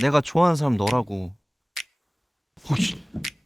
내가 좋아하는 사람 너라고. 혹시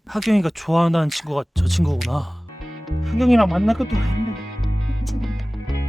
하경이가 좋아한다는 친구가 저 친구구나. 하경이랑 만날 것도 아닌데.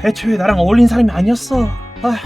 애초에 나랑 어울린 사람이 아니었어. 아,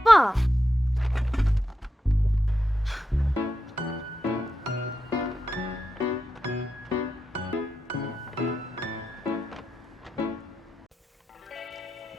오빠!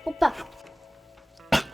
오빠!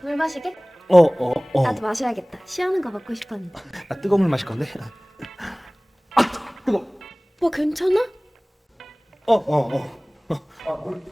물 마시게? 어, 어, 어. 나도 마셔야겠다. 시원한 거 먹고 싶었는데. 나 뜨거운 물 마실 건데. 아, 뜨거. 뭐 괜찮아? 어, 어, 어.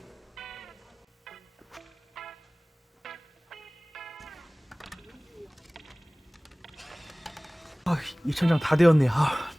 아, 이 천장 다 되었네. 아.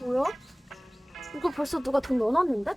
뭐야? 이거 벌써 누가 돈 넣어놨는데?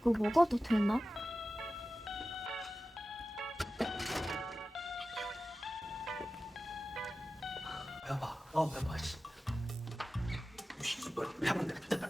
이거 먹어도 되나? 해봐. 어, 해봐. 씨. 이걸 돼. 아,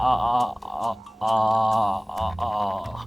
아, 아, 아, 아, 아.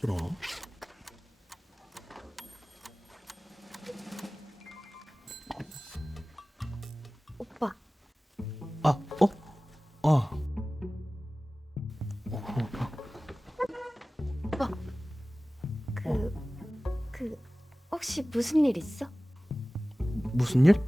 그럼. 오빠, 아, 어? 어. 그... 그... 혹시 무슨 일 있어? 무슨 일?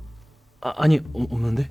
아, 아니, 어, 없는데.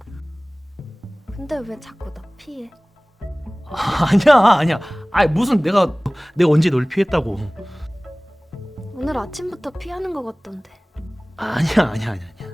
근데 왜 자꾸 나 피해? 아, 아니야, 아니야. 아, 무슨 내가 내가 언제 널 피했다고. 오늘 아침부터 피하는 것 같던데. 아니야, 아니야, 아니야, 아니야.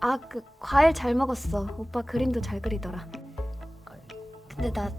아, 그 과일 잘 먹었어. 오빠 그림도 잘 그리더라. 근데 나,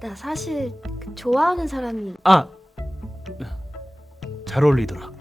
나 사실 그 좋아하는 사람이 아, 잘 어울리더라.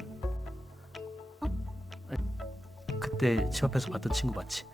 그때 집 앞에서 봤던 친구 맞지?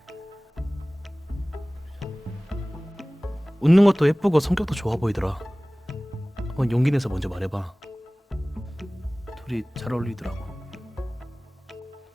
웃는 것도 예쁘고 성격도 좋아 보이더라. 한번 용기 내서 먼저 말해봐. 둘이 잘 어울리더라고.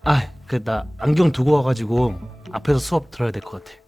아, 그 나 안경 두고 와가지고 앞에서 수업 들어야 될 것 같아.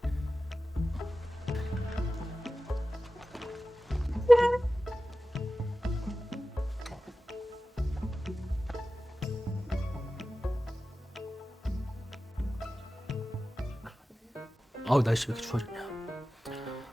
아우 날씨 왜 이렇게 추워졌냐?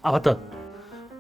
아 맞다.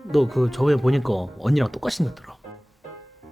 너 그 저번에 보니까 언니랑 똑같이 생겼더라.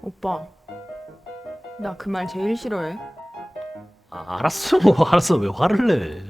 오빠, 나 그 말 제일 싫어해. 아 알았어, 알았어. 왜 화를 내?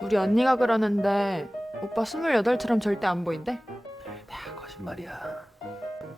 우리 언니가 그러는데 오빠 28처럼 절대 안 보인대. 야, 거짓말이야.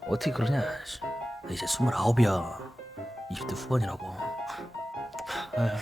어떻게 그러냐? 나 이제 스물아홉이야. 20대 후반이라고.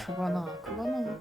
그거나 그거나.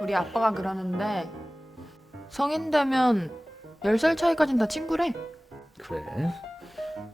우리 아빠가 그러는데 성인 되면 10살 차이까진 다 친구래. 그래?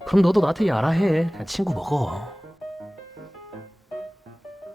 그럼 너도 나한테 야라 해. 그냥 친구 먹어.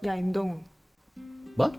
야 임동우, 뭐?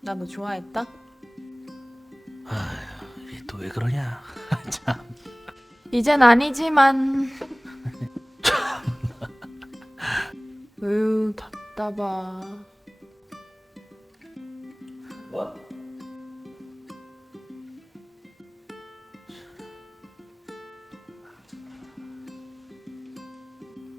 나 너 좋아했다? 또 왜 그러냐? 참. 이젠 아니지만. 으유 답답하. 뭐?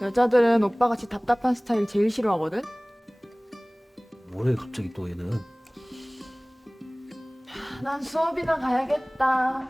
여자들은 오빠 같이 답답한 스타일 제일 싫어하거든. 뭐래 갑자기 또 얘는? 난 수업이나 가야겠다.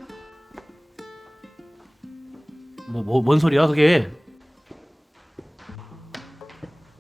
뭐 뭐 뭔 소리야 그게?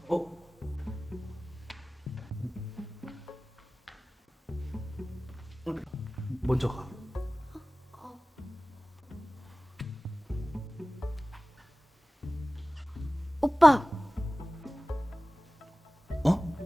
어? 먼저 가. 오빠 어?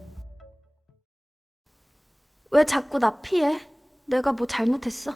왜 자꾸 나 피해? 내가 뭐 잘못했어?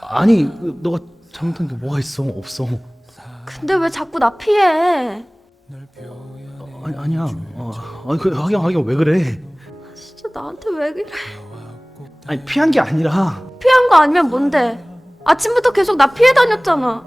아니 그, 너가 잘못한 게 뭐가 있어? 없어. 근데 왜 자꾸 나 피해? 아니 아니야. 어, 아니 그 하경 하경 왜 그래? 진짜 진짜 나한테 왜 그래? 아니 피한 게 아니라 피한 거 아니면 뭔데? 아침부터 계속 나 피해 다녔잖아.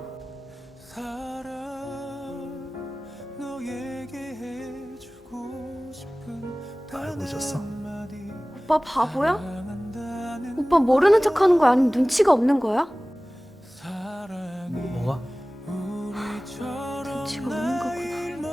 알고 있었어? 오빠 바보야? 오빠 모르는 척 하는 거야? 아니면 눈치가 없는 거야? 뭐가? 눈치가 없는 거구나.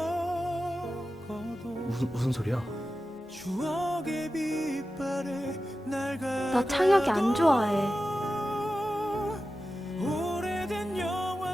무슨 무슨 소리야? 나 창혁이 안 좋아해.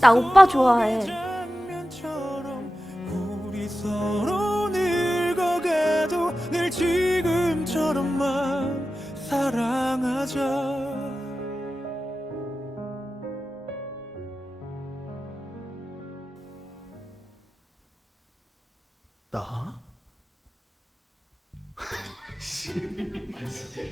나 오빠 좋아해. 우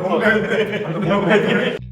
뭔가 뭔가